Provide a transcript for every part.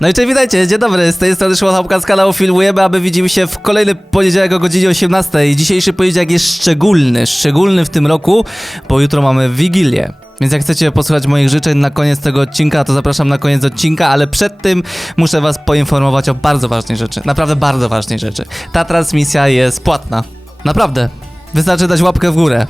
No i cześć, witajcie, dzień dobry, z tej strony Szymon z kanału Filmujemy, aby widzimy się w kolejny poniedziałek o godzinie 18. Dzisiejszy poniedziałek jest szczególny, szczególny w tym roku, bo jutro mamy Wigilię. Więc jak chcecie posłuchać moich życzeń na koniec tego odcinka, to zapraszam na koniec odcinka, ale przed tym muszę was poinformować o bardzo ważnej rzeczy. Naprawdę bardzo ważnej rzeczy. Ta transmisja jest płatna. Naprawdę. Wystarczy dać łapkę w górę.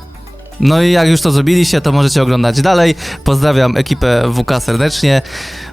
No i jak już to zrobiliście, to możecie oglądać dalej. Pozdrawiam ekipę WK serdecznie.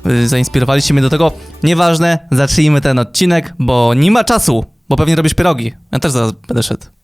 Y, Zainspirowaliście mnie do tego. Nieważne, zacznijmy ten odcinek, bo nie ma czasu, bo pewnie robisz pierogi. Ja też zaraz będę szedł.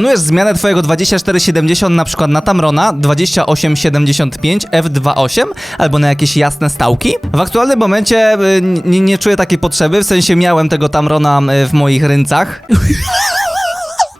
Planujesz zmianę twojego 2470 na przykład na Tamrona 2875 F28 albo na jakieś jasne stałki? W aktualnym momencie y, n- nie czuję takiej potrzeby, w sensie miałem tego Tamrona y, w moich ręcach.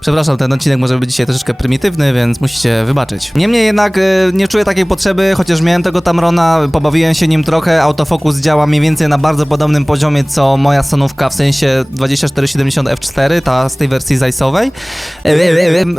Przepraszam, ten odcinek może być dzisiaj troszeczkę prymitywny, więc musicie wybaczyć. Niemniej jednak y, nie czuję takiej potrzeby, chociaż miałem tego Tamrona, pobawiłem się nim trochę, autofokus działa mniej więcej na bardzo podobnym poziomie co moja sonówka, w sensie 2470 F4, ta z tej wersji Zeisowej.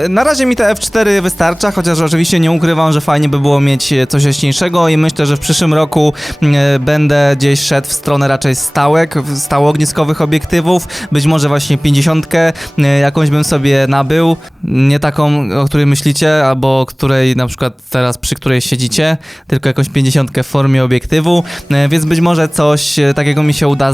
Na razie mi te F4 wystarcza, chociaż oczywiście nie ukrywam, że fajnie by było mieć coś jaśniejszego i myślę, że w przyszłym roku e, będę gdzieś szedł w stronę raczej stałek, stałoogniskowych obiektywów, być może właśnie 50 e, jakąś bym sobie nabył, nie taką, o której myślicie, albo której na przykład teraz przy której siedzicie, tylko jakąś 50 w formie obiektywu, e, więc być może coś e, takiego mi się uda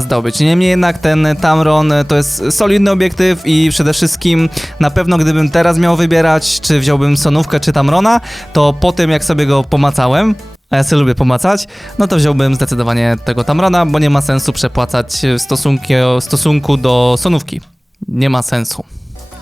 zdobyć. Niemniej jednak ten Tamron e, to jest solidny obiektyw i przede wszystkim na pewno gdybym teraz miał wybierać, czy wziąłbym Sonówkę czy Tamrona, to po tym jak sobie go pomacałem, a ja sobie lubię pomacać, no to wziąłbym zdecydowanie tego Tamrona, bo nie ma sensu przepłacać w stosunku, w stosunku do Sonówki. Nie ma sensu.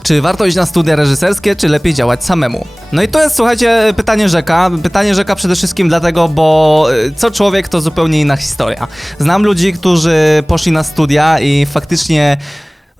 Czy warto iść na studia reżyserskie, czy lepiej działać samemu? No i to jest, słuchajcie, pytanie rzeka. Pytanie rzeka przede wszystkim dlatego, bo y, co człowiek to zupełnie inna historia. Znam ludzi, którzy poszli na studia i faktycznie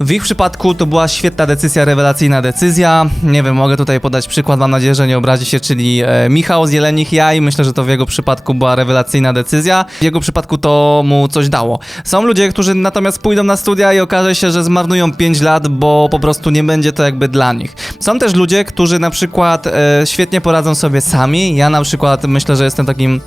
w ich przypadku to była świetna decyzja, rewelacyjna decyzja. Nie wiem, mogę tutaj podać przykład, mam nadzieję, że nie obrazi się, czyli e, Michał z Jelenich Jaj. Myślę, że to w jego przypadku była rewelacyjna decyzja. W jego przypadku to mu coś dało. Są ludzie, którzy natomiast pójdą na studia i okaże się, że zmarnują 5 lat, bo po prostu nie będzie to jakby dla nich. Są też ludzie, którzy na przykład e, świetnie poradzą sobie sami. Ja na przykład myślę, że jestem takim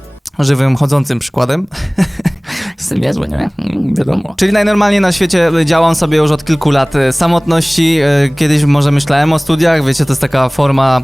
żywym, chodzącym przykładem. Jestem niezły, nie? Wiadomo. Czyli najnormalniej na świecie działam sobie już od kilku lat e, samotności. E, Kiedyś może myślałem o studiach, wiecie, to jest taka forma.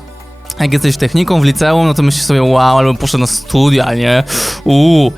Jak jesteś techniką w liceum, no to myślisz sobie, wow, ale bym poszedł na studia, nie? Uuu.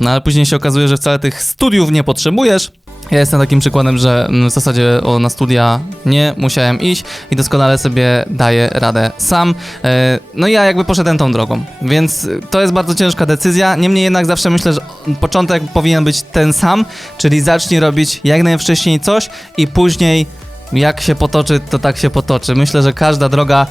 No ale później się okazuje, że wcale tych studiów nie potrzebujesz. Ja jestem takim przykładem, że mm, w zasadzie na studia nie musiałem iść i doskonale sobie daję radę sam. E, No i ja jakby poszedłem tą drogą, więc to jest bardzo ciężka decyzja. Niemniej jednak zawsze myślę, że początek powinien być ten sam, czyli zacznij robić jak najwcześniej coś i później jak się potoczy, to tak się potoczy. Myślę, że każda droga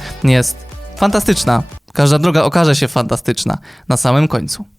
jest fantastyczna. Każda droga okaże się fantastyczna na samym końcu.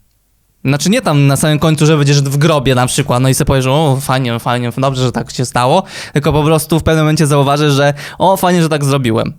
Znaczy nie tam na samym końcu, że będziesz w grobie na przykład, no i sobie powiesz, o fajnie, fajnie, dobrze, że tak się stało, tylko po prostu w pewnym momencie zauważysz, że o fajnie, że tak zrobiłem,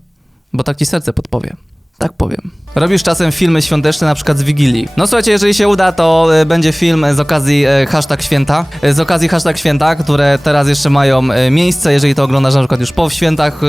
bo tak ci serce podpowie. Tak powiem. Robisz czasem filmy świąteczne, na przykład z Wigilii. No słuchajcie, jeżeli się uda, to e, będzie film z okazji e, hashtag święta. E, z okazji hashtag święta, które teraz jeszcze mają e, miejsce, jeżeli to oglądasz na przykład już po świętach, e,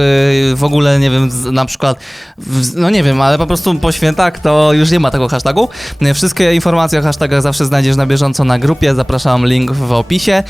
w ogóle nie wiem, na przykład, no nie wiem, ale po prostu po świętach to już nie ma tego hashtagu. E, Wszystkie informacje o hashtagach zawsze znajdziesz na bieżąco na grupie, zapraszam, link w opisie. E,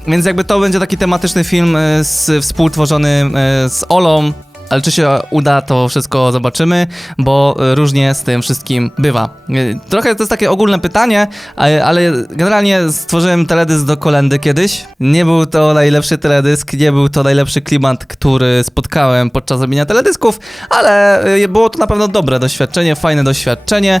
Więc jakby to będzie taki tematyczny film e, z, współtworzony e, z Olą, ale czy się uda, to wszystko zobaczymy, bo y, różnie z tym wszystkim bywa. Y, Trochę to jest takie ogólne pytanie, ale, generalnie stworzyłem teledysk do kolendy kiedyś. Nie był to najlepszy teledysk, nie był to najlepszy klimat, który spotkałem podczas robienia teledysków, ale y, było to na pewno dobre doświadczenie, fajne doświadczenie.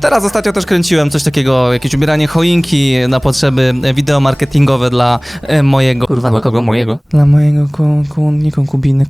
Teraz ostatnio też kręciłem coś takiego, jakieś ubieranie choinki na potrzeby wideomarketingowe dla y, mojego... Kurwa, dla kogo mojego? Dla mojego ku, ku, nie konkubiny,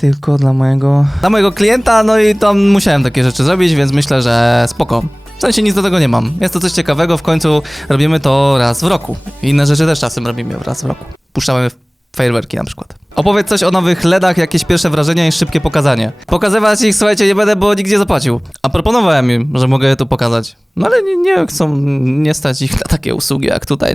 tylko dla mojego... Dla mojego klienta, no i tam musiałem takie rzeczy zrobić, więc myślę, że spoko. W sensie nic do tego nie mam. Jest to coś ciekawego, w końcu robimy to raz w roku. Inne rzeczy też czasem robimy raz w roku. Puszczamy fajerwerki na przykład. Opowiedz coś o nowych LEDach, jakieś pierwsze wrażenia i szybkie pokazanie. Pokazywać ich, słuchajcie, nie będę, bo nikt nie zapłacił. A proponowałem im, że mogę je tu pokazać. No ale nie, nie chcą, nie stać ich na takie usługi jak tutaj,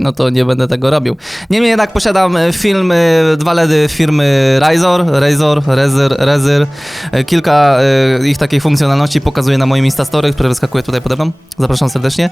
no to nie będę tego robił. Niemniej jednak posiadam e, film, e, dwa LEDy firmy Razor, Razor, Razer, Razer. E, Kilka e, ich takiej funkcjonalności pokazuję na moim Instastory, które wyskakuje tutaj pode mną. Zapraszam serdecznie.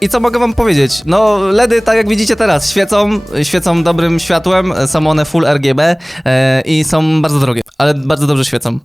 I co mogę wam powiedzieć? No LEDy, tak jak widzicie teraz, świecą, świecą dobrym światłem, są one full RGB i są bardzo drogie, ale bardzo dobrze świecą.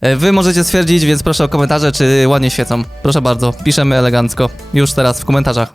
E, Wy możecie stwierdzić, więc proszę o komentarze, czy ładnie świecą. Proszę bardzo, piszemy elegancko. Już teraz w komentarzach.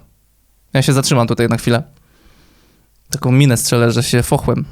Ja się zatrzymam tutaj na chwilę. Taką minę strzelę, że się fochłem.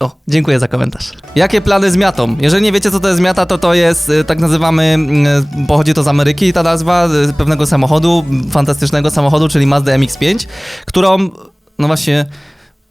O, dziękuję za komentarz. Jakie plany z miatą? Jeżeli nie wiecie, co to jest miata, to to jest, y, tak nazywamy, mm, pochodzi to z Ameryki, ta nazwa pewnego samochodu, fantastycznego samochodu, czyli Mazda MX-5, którą, no właśnie,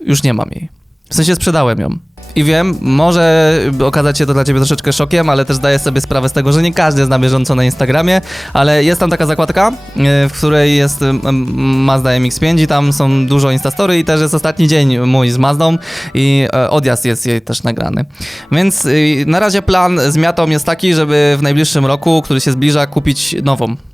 już nie mam jej. W sensie sprzedałem ją. I wiem, może okazać się to dla ciebie troszeczkę szokiem, ale też zdaję sobie sprawę z tego, że nie każdy jest na bieżąco na Instagramie, ale jest tam taka zakładka, y, w której jest Mazda MX-5 i tam są dużo Instastory i też jest ostatni dzień mój z Mazdą i e, odjazd jest jej też nagrany. Więc y, na razie plan z miatą jest taki, żeby w najbliższym roku, który się zbliża, kupić nową.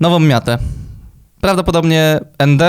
Nową miatę. Prawdopodobnie ND,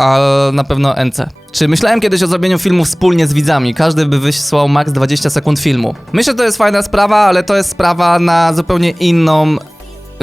a na pewno NC. Czy myślałem kiedyś o zrobieniu filmu wspólnie z widzami? Każdy by wysłał max 20 sekund filmu. Myślę, że to jest fajna sprawa, ale to jest sprawa na zupełnie inną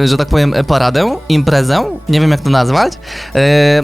że tak powiem, paradę, imprezę, nie wiem jak to nazwać,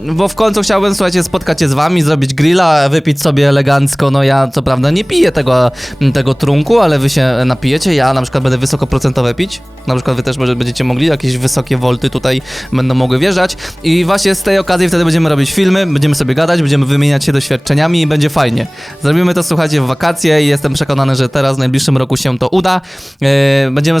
yy, bo w końcu chciałbym, słuchajcie, spotkać się z wami, zrobić grilla, wypić sobie elegancko, no ja co prawda nie piję tego, tego trunku, ale wy się napijecie, ja na przykład będę wysokoprocentowe pić, na przykład wy też może będziecie mogli, jakieś wysokie wolty tutaj będą mogły wjeżdżać i właśnie z tej okazji wtedy będziemy robić filmy, będziemy sobie gadać, będziemy wymieniać się doświadczeniami i będzie fajnie. Zrobimy to, słuchajcie, w wakacje i jestem przekonany, że teraz w najbliższym roku się to uda. Yy, będziemy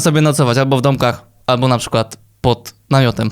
sobie nocować albo w domkach, albo na przykład pod namiotem,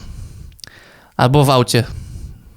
albo w aucie,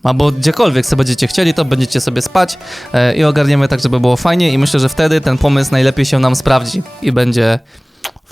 albo gdziekolwiek sobie będziecie chcieli, to będziecie sobie spać e, i ogarniemy tak, żeby było fajnie i myślę, że wtedy ten pomysł najlepiej się nam sprawdzi i będzie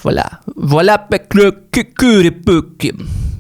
voilà, voilà pekle kukurypukiem.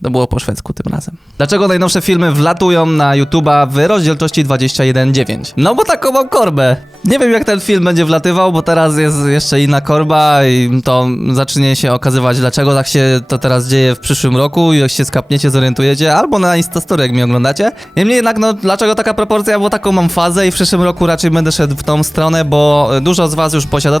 To było po szwedzku tym razem. Dlaczego najnowsze filmy wlatują na YouTube'a w rozdzielczości 21.9? No bo taką mam korbę. Nie wiem jak ten film będzie wlatywał, bo teraz jest jeszcze inna korba i to zacznie się okazywać, dlaczego tak się to teraz dzieje w przyszłym roku i jak się skapniecie, zorientujecie, albo na Instastory, jak mnie oglądacie. Niemniej jednak, no dlaczego taka proporcja, bo taką mam fazę i w przyszłym roku raczej będę szedł w tą stronę, bo dużo z was już posiada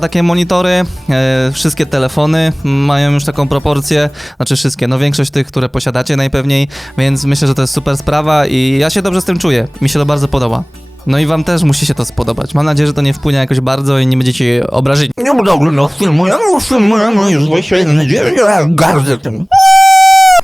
takie monitory, e, wszystkie telefony mają już taką proporcję, znaczy wszystkie, no większość tych, które posiadacie najpewniej, więc myślę, że to jest super sprawa i ja się dobrze z tym czuję, mi się to bardzo podoba. No i wam też musi się to spodobać. Mam nadzieję, że to nie wpłynie jakoś bardzo i nie będziecie obrażeni. Nie będę oglądał filmu, ja nie filmuję, no już 21 dzień, ja gardzę tym.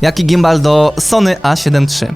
Jaki gimbal do Sony A7 III?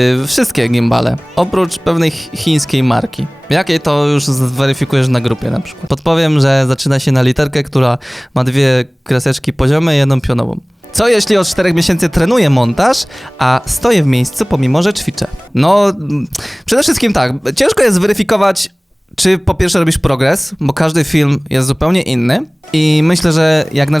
Yy, wszystkie gimbale, oprócz pewnej chi- chińskiej marki. Jakie to już zweryfikujesz na grupie na przykład. Podpowiem, że zaczyna się na literkę, która ma dwie kreseczki poziome i jedną pionową. Co jeśli od 4 miesięcy trenuję montaż, a stoję w miejscu pomimo, że ćwiczę? No, mm, przede wszystkim tak, ciężko jest zweryfikować, czy po pierwsze robisz progres, bo każdy film jest zupełnie inny. I myślę, że jak na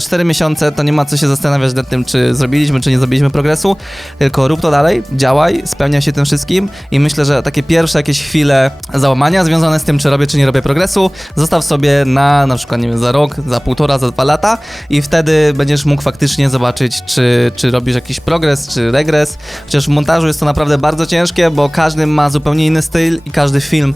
4 miesiące to nie ma co się zastanawiać nad tym, czy zrobiliśmy, czy nie zrobiliśmy progresu, tylko rób to dalej, działaj, spełnia się tym wszystkim. I myślę, że takie pierwsze jakieś chwile załamania związane z tym, czy robię, czy nie robię progresu, zostaw sobie na na przykład, nie wiem, za rok, za półtora, za dwa lata. I wtedy będziesz mógł faktycznie zobaczyć, czy, czy robisz jakiś progres, czy regres, chociaż w montażu jest to naprawdę bardzo ciężkie, bo każdy ma zupełnie inny styl i każdy film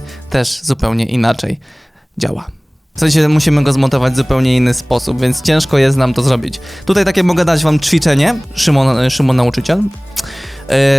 też zupełnie inaczej działa. W sensie musimy go zmontować w zupełnie inny sposób, więc ciężko jest nam to zrobić. Tutaj takie mogę dać wam ćwiczenie, Szymon, Szymon nauczyciel.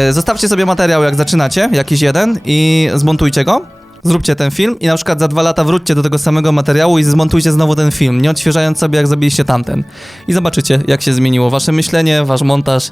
Yy, zostawcie sobie materiał jak zaczynacie, jakiś jeden i zmontujcie go. Zróbcie ten film i na przykład za dwa lata wróćcie do tego samego materiału i zmontujcie znowu ten film, nie odświeżając sobie jak zrobiliście tamten. I zobaczycie jak się zmieniło wasze myślenie, wasz montaż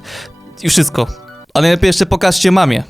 i wszystko. A najlepiej jeszcze pokażcie mamie.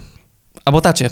Albo tacie.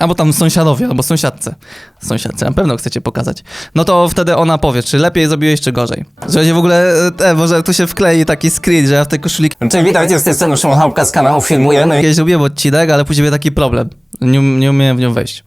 Albo tam sąsiadowi, albo sąsiadce. Sąsiadce, na pewno chcecie pokazać. No to wtedy ona powie, czy lepiej zrobiłeś, czy gorzej. Słuchajcie, w ogóle, e, może tu się wklei taki screen, że ja w tej koszuli Cześć, witajcie, z tej strony Szymon Chałka z kanału Filmujemy. kiedyś robiłem odcinek, ale później był taki problem. Nie, um- nie umiałem w nią wejść.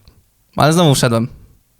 Ale znowu wszedłem.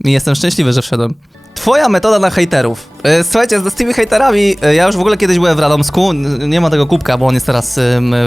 I jestem szczęśliwy, że wszedłem. Twoja metoda na hejterów. E, Słuchajcie, z tymi hejterami, e, ja już w ogóle kiedyś byłem w Radomsku, nie ma tego kubka, bo on jest teraz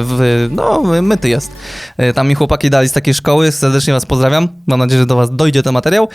w, no, myty jest. E, Tam mi chłopaki dali z takiej szkoły, serdecznie was pozdrawiam, mam nadzieję, że do was dojdzie ten materiał.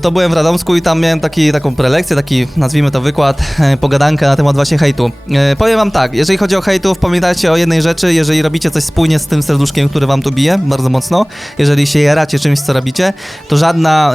To byłem w Radomsku i tam miałem taki, taką prelekcję, taki, nazwijmy to wykład, pogadankę na temat właśnie hejtu. Powiem wam tak, jeżeli chodzi o hejtów, pamiętajcie o jednej rzeczy, jeżeli robicie coś spójnie z tym serduszkiem, który wam tu bije, bardzo mocno, jeżeli się jaracie czymś, co robicie, to żadna,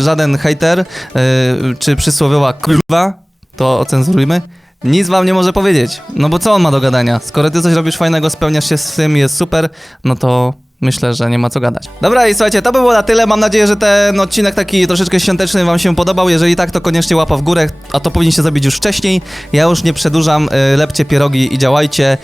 żaden hejter, czy przysłowiowa kurwa, to ocenzurujmy. Nic wam nie może powiedzieć. No bo co on ma do gadania? Skoro ty coś robisz fajnego, spełniasz się z tym, jest super, no to myślę, że nie ma co gadać. Dobra i słuchajcie, to by było na tyle. Mam nadzieję, że ten odcinek taki troszeczkę świąteczny wam się podobał. Jeżeli tak, to koniecznie łapa w górę, a to powinniście zrobić już wcześniej. Ja już nie przedłużam, y, lepcie pierogi i działajcie.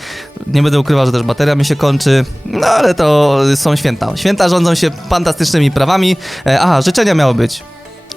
Nie będę ukrywał, że też bateria mi się kończy, no ale to są święta. Święta rządzą się fantastycznymi prawami. E, Aha, życzenia miały być.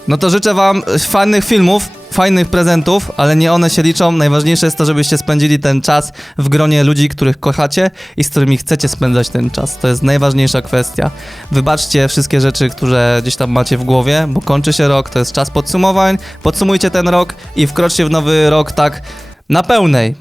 No to życzę wam fajnych filmów, fajnych prezentów, ale nie one się liczą. Najważniejsze jest to, żebyście spędzili ten czas w gronie ludzi, których kochacie i z którymi chcecie spędzać ten czas. To jest najważniejsza kwestia. Wybaczcie wszystkie rzeczy, które gdzieś tam macie w głowie, bo kończy się rok, to jest czas podsumowań. Podsumujcie ten rok i wkroczcie w nowy rok tak na pełnej.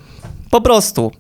Po prostu.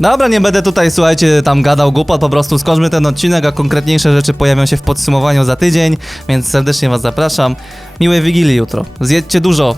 Dobra, nie będę tutaj, słuchajcie, tam gadał głupot, po prostu skończmy ten odcinek, a konkretniejsze rzeczy pojawią się w podsumowaniu za tydzień, więc serdecznie was zapraszam. Miłej Wigilii jutro. Zjedźcie dużo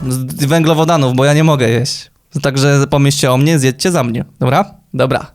węglowodanów, bo ja nie mogę jeść. Także pomyślcie o mnie, zjedźcie za mnie, dobra? Dobra.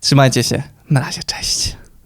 Trzymajcie się. Na razie, cześć.